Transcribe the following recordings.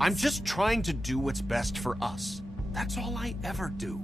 I'm just trying to do what's best for us. That's all I ever do.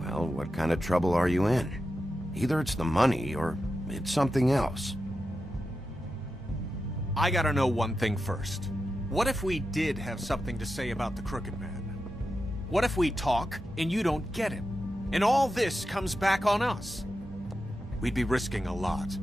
Well, what kind of trouble are you in? Either it's the money or it's something else. I gotta know one thing first. What if we did have something to say about the Crooked Man? What if we talk and you don't get him? And all this comes back on us? We'd be risking a lot.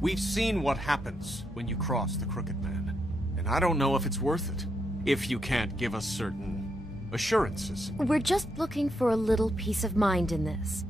We've seen what happens when you cross the Crooked Man. And I don't know if it's worth it. If you can't give us certain assurances. We're just looking for a little peace of mind in this.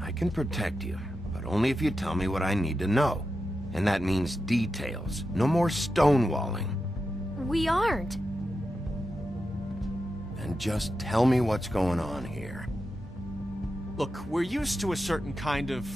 I can protect you, but only if you tell me what I need to know. And that means details. No more stonewalling. We aren't. And just tell me what's going on here. Look, we're used to a certain kind of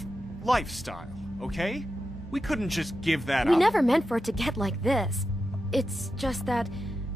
lifestyle, okay? We couldn't just give that We up. We never meant for it to get like this. It's just that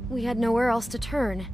we had nowhere else to turn,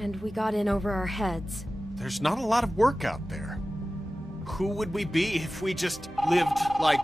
and we got in over our heads. There's not a lot of work out there. Who would we be if we just lived like...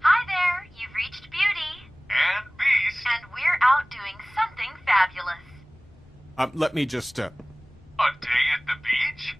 Hi there, you've reached Beauty. And Beast. And we're out doing something fabulous. Um, let me just, uh... A day at the beach?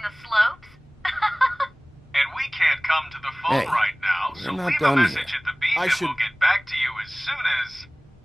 Skiing the slopes? And we can't come to the phone Hey, right now, so not leave a done message yet. at the beach I and should- we'll get back to you as soon as...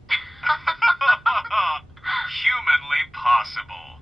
humanly possible.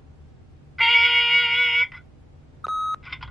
Beep!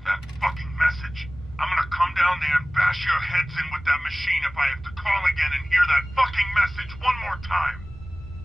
That fucking message. I'm gonna come down there and bash your heads in with that machine if I have to call again and hear that fucking message one more time.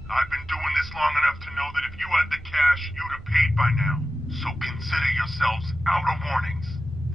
I've been doing this long enough to know that if you had the cash, you'd have paid by now. So consider yourselves out of warnings.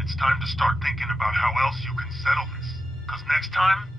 It's time to start thinking about how else you can settle this. Cause next time,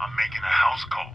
I'm making a house call.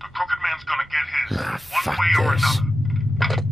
The Crooked Man's gonna get his Ah, one way or this. another.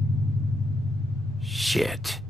Shit.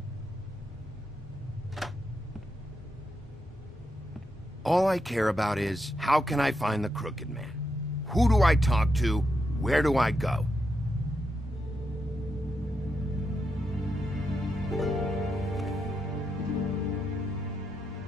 All I care about is, how can I find the Crooked Man? Who do I talk to? Where do I go?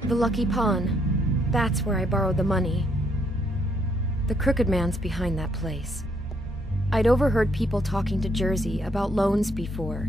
The Lucky Pawn. That's where I borrowed the money. The Crooked Man's behind that place. I'd overheard people talking to Jersey about loans before.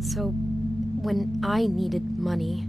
So, when I needed money,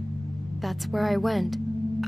that's where I went.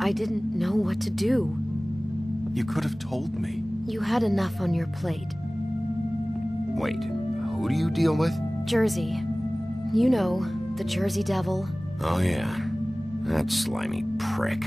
I didn't know what to do. You could have told me. You had enough on your plate. Wait, who do you deal with? Jersey. You know, the Jersey Devil. Oh yeah, that slimy prick.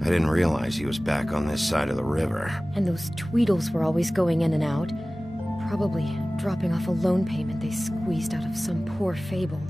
I didn't realize he was back on this side of the river. And those Tweedles were always going in and out. Probably dropping off a loan payment they squeezed out of some poor fable.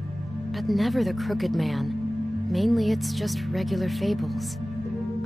But never the Crooked Man. Mainly it's just regular fables.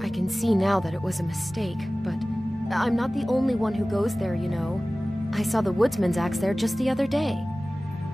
I can see now that it was a mistake, but I'm not the only one who goes there, you know. I saw the Woodsman's axe there just the other day.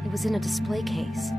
It was in a display case.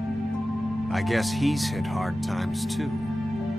I guess he's hit hard times, too.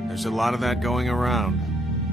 There's a lot of that going around.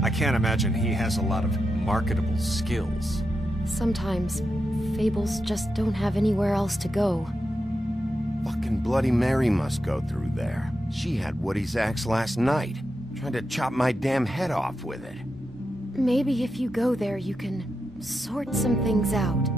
I can't imagine he has a lot of marketable skills. Sometimes, fables just don't have anywhere else to go. Fucking Bloody Mary must go through there. She had Woody's axe last night. trying to chop my damn head off with it. Maybe if you go there, you can sort some things out.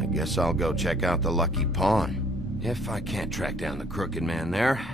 I guess I'll go check out the Lucky Pawn. If I can't track down the Crooked Man there,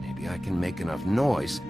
maybe I can make enough noise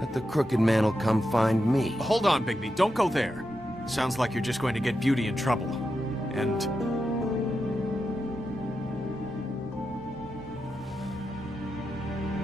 that the Crooked Man will come find me. Hold on, Bigby. Don't go there. Sounds like you're just going to get Beauty in trouble. And...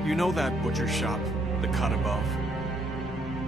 You know that butcher shop, the cut above?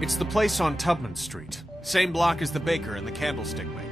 It's the place on Tubman Street. Same block as the baker and the candlestick maker.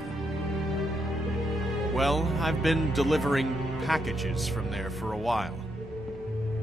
Well, I've been delivering packages from there for a while.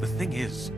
The thing is,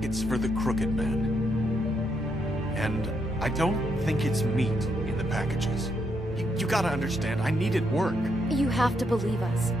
it's for the Crooked Man. And I don't think it's meat in the packages. You, you gotta understand, I needed work. You have to believe us.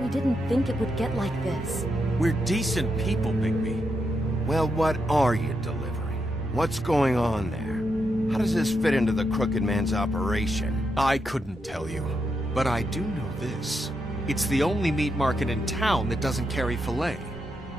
We didn't think it would get like this. We're decent people, Bigby. Well, what are you delivering? What's going on there? How does this fit into the Crooked Man's operation? I couldn't tell you, but I do know this. It's the only meat market in town that doesn't carry filet.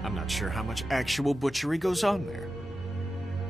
I'm not sure how much actual butchery goes on there.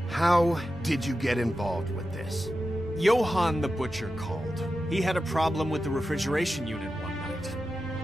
How did you get involved with this? Johann the Butcher called. He had a problem with the refrigeration unit one night.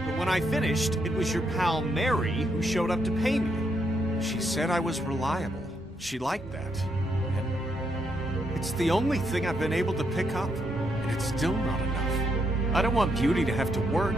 But when I finished, it was your pal Mary who showed up to pay me. She said I was reliable. She liked that. And it's the only thing I've been able to pick up, and it's still not enough. I don't want Beauty to have to work,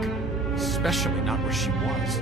especially not where she was.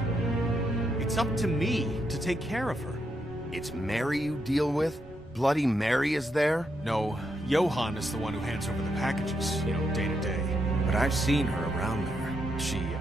It's up to me to take care of her. It's Mary you deal with? Bloody Mary is there? No, Johann is the one who hands over the packages, you know, day to day. But I've seen her around there. She uh,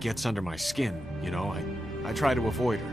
gets under my skin, you know. I, I try to avoid her.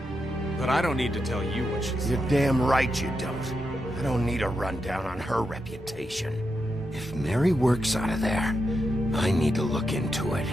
But I don't need to tell you what she's You're like. damn right you don't. I don't need a rundown on her reputation. If Mary works out of there, I need to look into it.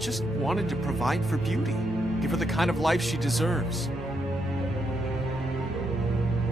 Just wanted to provide for Beauty. Give her the kind of life she deserves.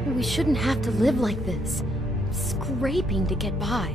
We shouldn't have to live like this. Scraping to get by.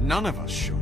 None of us should.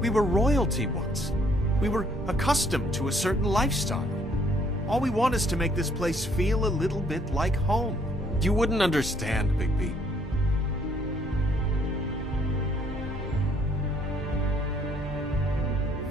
We were royalty once. We were accustomed to a certain lifestyle. All we want is to make this place feel a little bit like home. You wouldn't understand, Bigby.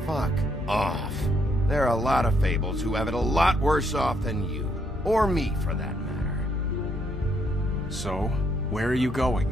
Fuck off. There are a lot of fables who have it a lot worse off than you. Or me, for that matter. So, where are you going?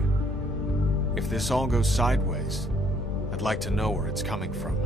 If this all goes sideways, I'd like to know where it's coming from.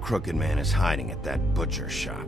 Crooked Man is hiding at that butcher shop.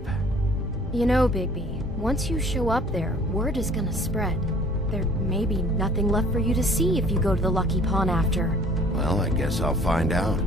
You know, Bigby, once you show up there, word is gonna spread. There may be nothing left for you to see if you go to the Lucky Pawn after. Well, I guess I'll find out.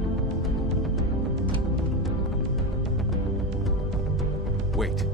Wait,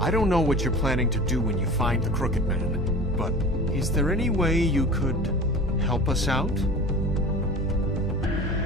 I don't know what you're planning to do when you find the Crooked Man, but is there any way you could help us out?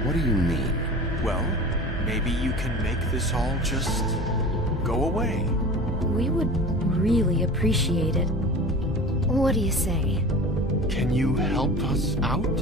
What do you mean? Well, maybe you can make this all just go away. We would really appreciate it. What do you say? Can you help us out?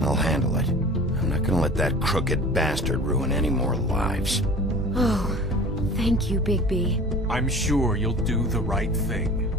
I'll handle it. I'm not gonna let that crooked bastard ruin any more lives. Oh, thank you, Bigby. I'm sure you'll do the right thing.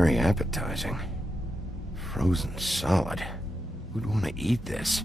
Very appetizing. Frozen solid. Who'd want to eat this?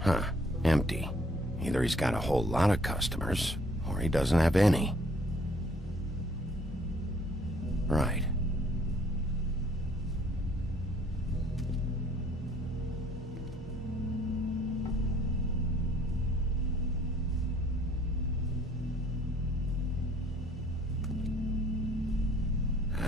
Huh. Empty. Either he's got a whole lot of customers, or he doesn't have any. Right.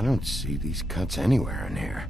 I don't see these cuts anywhere in here.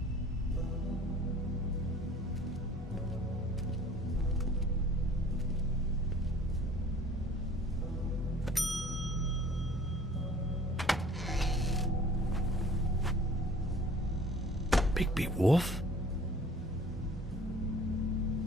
Bigby Wolf?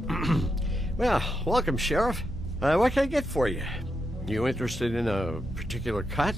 well, welcome, Sheriff. Uh, what can I get for you? You interested in a particular cut?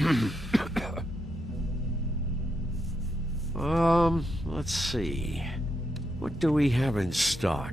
um, let's see. What do we have in stock?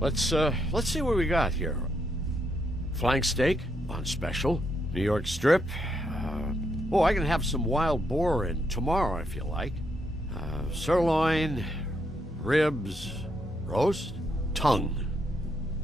Let's, uh, let's see what we got here. Flank steak on special. New York strip. Uh, oh, I can have some wild boar in tomorrow if you like. Uh, sirloin, ribs, roast, tongue.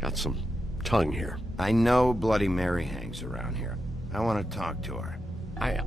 Got some tongue here. I know Bloody Mary hangs around here. I want to talk to her. I,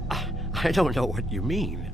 I don't know what you mean.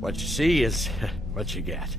what you see is what you get.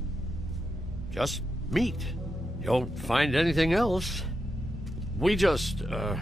Just meat. You don't find anything else. We just, uh,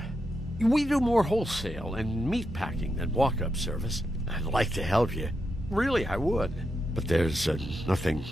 we do more wholesale and meat packing than walk-up service. I'd like to help you. Really, I would. But there's uh, nothing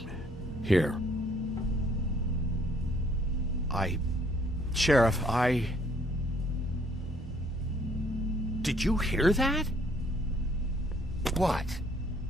here. I... Sheriff, I... Did you hear that? What?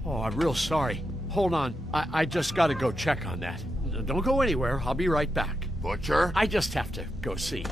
Oh, I'm real sorry. Hold on. I, I just gotta go check on that. Don't go anywhere. I'll be right back. Butcher? I just have to go see.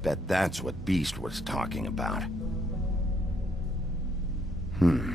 Bet that's what Beast was talking about. Hmm.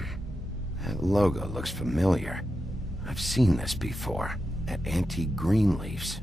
Logo looks familiar. I've seen this before. At Aunty Greenleaf's.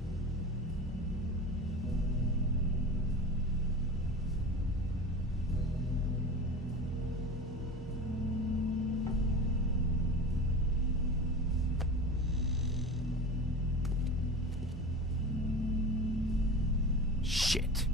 Shit.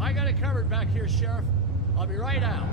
I got it covered back here, Sheriff. I'll be right out.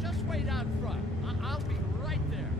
Just wait out front. I'll be right there.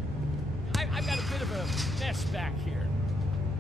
I've got a bit of a mess back here.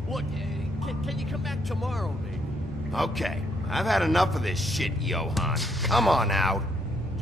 Look, eh, can, can you come back tomorrow, maybe? Okay, I've had enough of this shit, Johann. Come on out.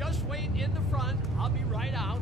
Just wait in the front. I'll be right out.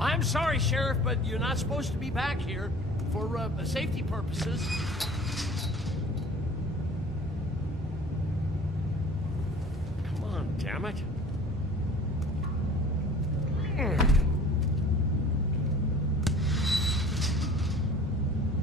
I'm sorry, Sheriff, but you're not supposed to be back here for uh, safety purposes. Come on, damn it.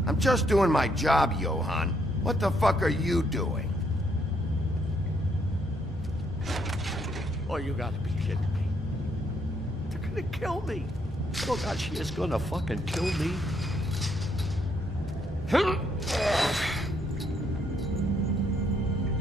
I'm just doing my job, Johann. What the fuck are you doing? Oh, you gotta be kidding me. They're gonna kill me. Oh, God, she is gonna fucking kill me.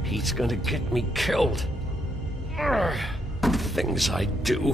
He's gonna get me killed. Things I do.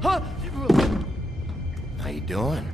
Huh? How you doing?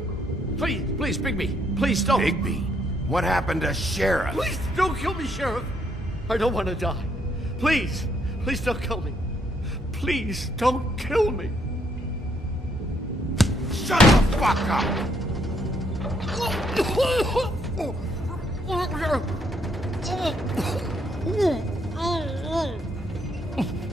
Please, please, Bigby. Please don't. Bigby. What happened to Sheriff? Please don't kill me, Sheriff. I don't want to die. Please, please don't kill me. Please don't kill me. Shut the fuck up!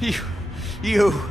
You, you,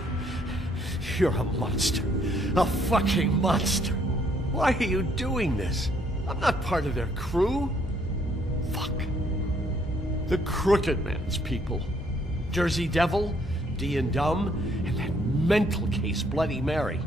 you're a monster. A fucking monster. Why are you doing this? I'm not part of their crew. Fuck. The Crooked Man's people. Jersey Devil, Dee and Dum, and that mental case, Bloody Mary.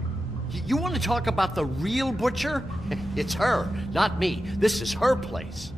Y- You want to talk about the real butcher? It's her, not me. This is her place.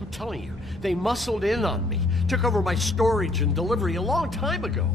I'm telling you, they muscled in on me, took over my storage and delivery a long time ago.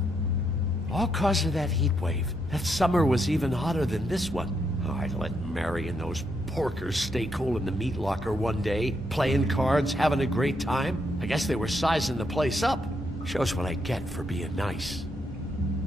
All cause of that heat wave. That summer was even hotter than this one. Oh, I let Mary and those porkers stay cool in the meat locker one day, playing cards, having a great time. I guess they were sizing the place up. Shows what I get for being nice.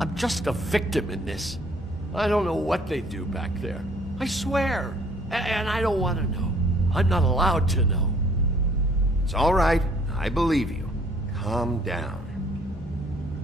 I'm just a victim in this. I don't know what they do back there. I swear. A- and I don't want to know. I'm not allowed to know. It's all right. I believe you. Calm down.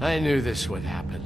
I knew this would happen.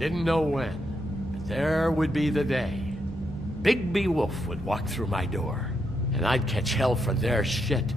Didn't know when. But there would be the day. Bigby Wolf would walk through my door. And I'd catch hell for their shit.